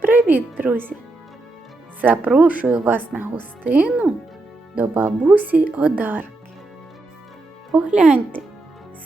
Привіт, друзі! Запрошую вас на гостину до бабусі Одарки. Погляньте,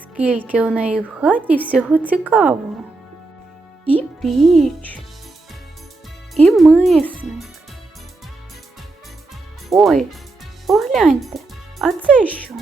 скільки у неї в хаті всього цікавого. І піч, і мисник. Ой, погляньте, а це що?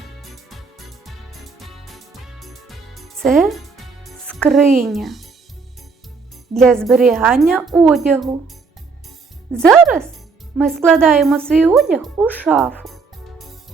Це скриня для зберігання одягу. Зараз ми складаємо свій одяг у шафу.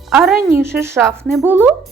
А раніше шаф не було.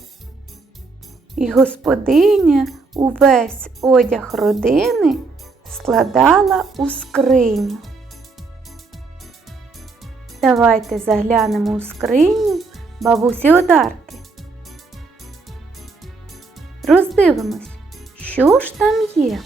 І господиня увесь одяг родини складала у скриню. Давайте заглянемо у скриню бабусі Одарки. Роздивимось, що ж там є.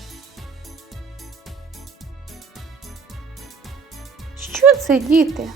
Це, діти?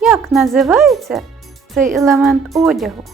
Як називається цей елемент одягу?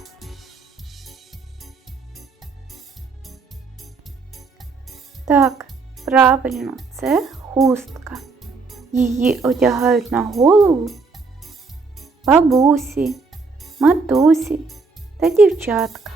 Так, правильно, це хустка. Її одягають на голову бабусі, матусі та дівчатка.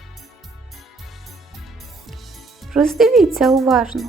Роздивіться уважно,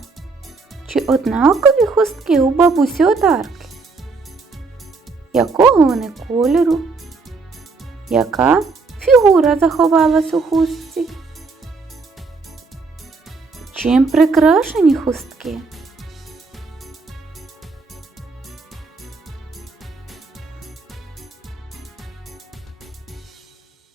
чи однакові хустки у бабусі Одарки? Якого вони кольору? Яка фігура заховалась у хустці? Чим прикрашені хустки?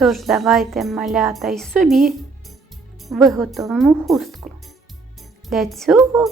Тож давайте малята й собі виготовимо хустку. Для цього,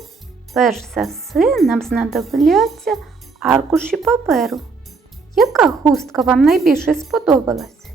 перш за все, нам знадобляться аркуші паперу. Яка хустка вам найбільше сподобалась?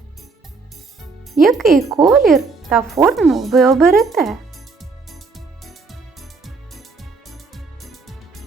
Який колір та форму ви оберете?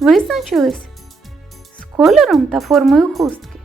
Визначились з кольором та формою хустки?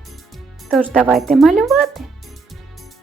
Тож давайте малювати.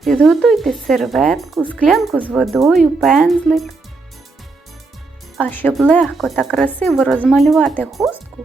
Підготуйте серветку, склянку з водою, пензлик. А щоб легко та красиво розмалювати хустку,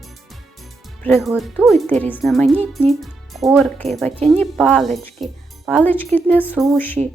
приготуйте різноманітні корки, ватяні палички, палички для суші,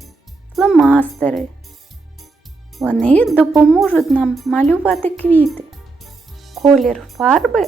фломастери. Вони допоможуть нам малювати квіти. Колір фарби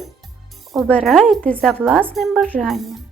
обирайте за власним бажанням.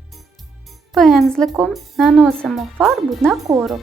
Пензликом наносимо фарбу на корок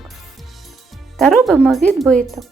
та робимо відбиток.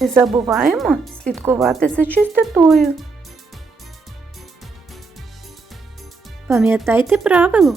Не забуваємо слідкувати за чистотою. Пам'ятайте правило,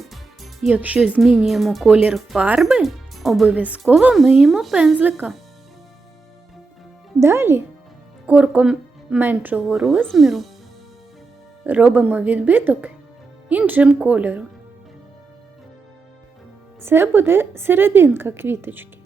якщо змінюємо колір фарби, обов'язково миємо пензлика. Далі корком меншого розміру робимо відбиток іншим кольором. Це буде серединка квіточки.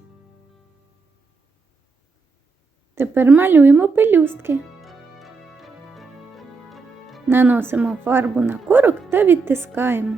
Тепер малюємо пелюстки. Наносимо фарбу на корок та відтискаємо.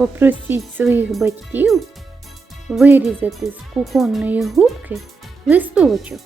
Попросіть своїх батьків вирізати з кухонної губки листочок.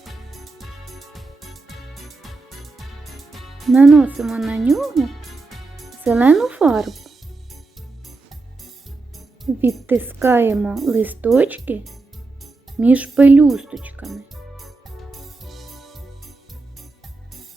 Наносимо на нього зелену фарбу. Відтискаємо листочки між пелюсточками.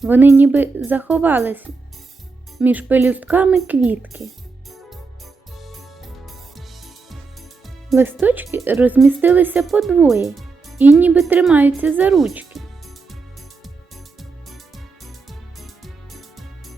Вони ніби заховались між пелюстками квітки. Листочки розмістилися подвоє і ніби тримаються за ручки.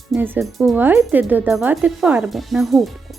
Не забувайте додавати фарби на губку.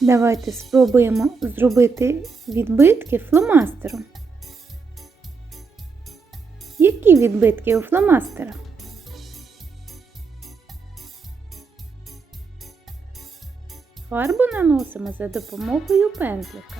Давайте спробуємо зробити відбитки фломастером. Які відбитки у фломастера? Фарбу наносимо за допомогою пензлика.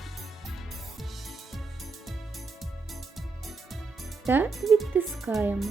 Та відтискаємо.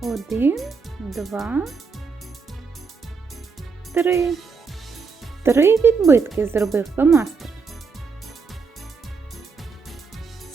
Один, два, три. Три відбитки зробив фломастер.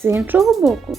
З іншого боку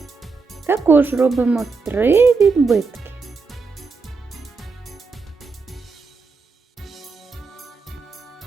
також робимо три відбитки.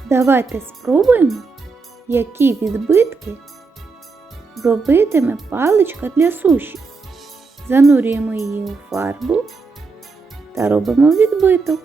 Давайте спробуємо, які відбитки робитиме паличка для суші. Занурюємо її у фарбу та робимо відбиток.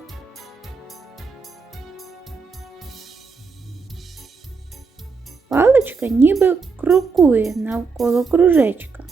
Паличка ніби крокує навколо кружечка.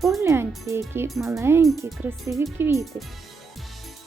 Погляньте, які маленькі, красиві квіти.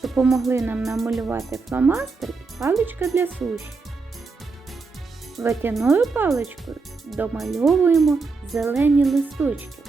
Допомогли нам намалювати фломастер і паличка для суші. Ватяною паличкою домальовуємо зелені листочки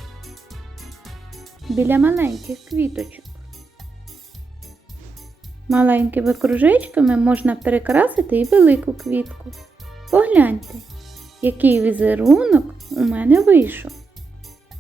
біля маленьких квіточок. Маленькими кружечками можна перекрасити і велику квітку. Погляньте, який візерунок у мене вийшов.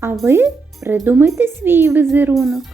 А ви придумайте свій візерунок.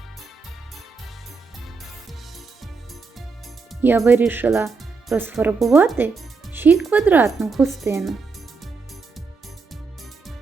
Я вирішила розфарбувати ще й квадратну хустину.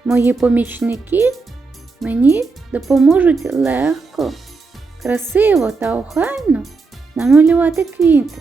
Мої помічники мені допоможуть легко, красиво та охайно намалювати квіти.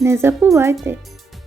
Не забувайте,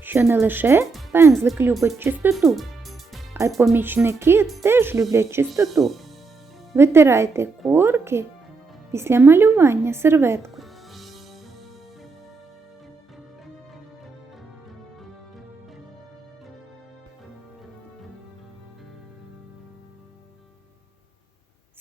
що не лише пензлик любить чистоту, а й помічники теж люблять чистоту. Витирайте корки після малювання серветкою.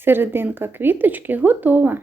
Серединка квіточки готова.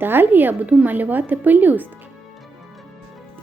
Далі я буду малювати пелюстки.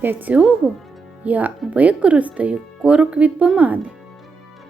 Для цього я використаю корок від помади.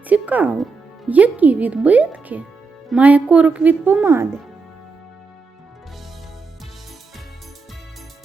Цікаво, які відбитки має корок від помади.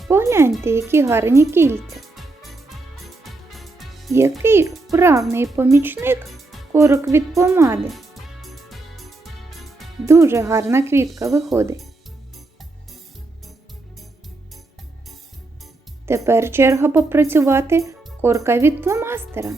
Погляньте, які гарні кільця. Який вправний помічник корок від помади. Дуже гарна квітка виходить. Тепер черга попрацювати корка від фломастера.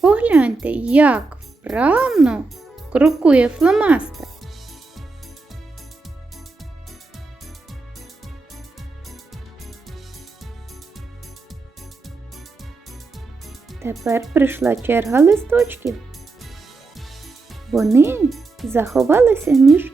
Погляньте, як вправно крокує фломастер. Тепер прийшла черга листочків. Вони заховалися між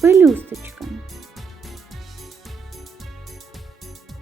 пелюсточками.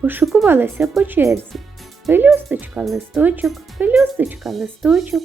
Пошукувалися по черзі. Пелюсточка, листочок, пелюсточка, листочок.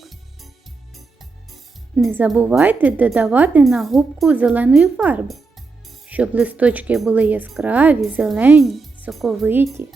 Не забувайте додавати на губку зеленої фарби, щоб листочки були яскраві, зелені, соковиті.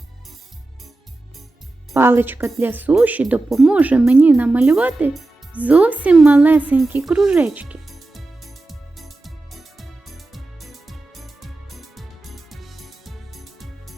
Паличка для суші допоможе мені намалювати зовсім малесенькі кружечки.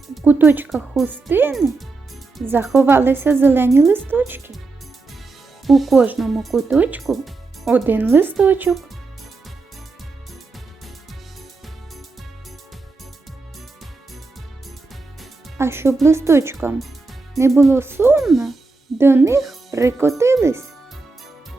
У куточках хустини заховалися зелені листочки. У кожному куточку один листочок. А щоб листочкам не було сумно, до них прикотились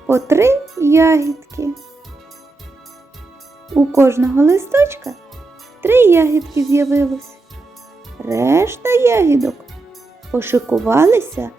по три ягідки. У кожного листочка три ягідки з'явилось. Решта ягідок пошикувалися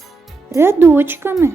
рядочками.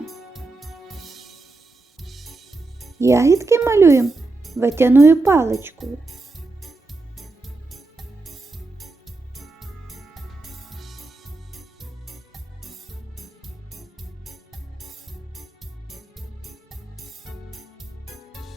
Ягідки малюємо ватяною паличкою.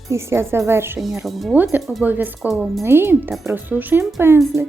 Після завершення роботи обов'язково миємо та просушуємо пензлик.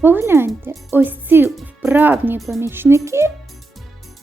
Погляньте, ось ці вправні помічники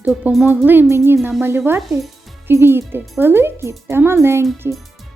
допомогли мені намалювати квіти великі та маленькі,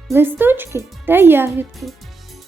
листочки та ягідки.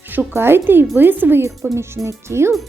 Шукайте й ви своїх помічників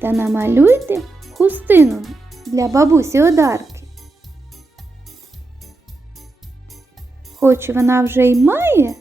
та намалюйте хустину для бабусі Одарки. Хоч вона вже й має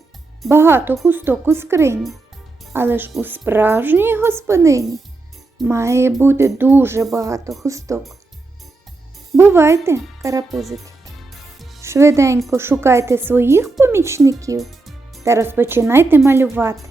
багато хусток у скрині, але ж у справжній господині має бути дуже багато хусток. Бувайте, карапузики. Швиденько шукайте своїх помічників та розпочинайте малювати.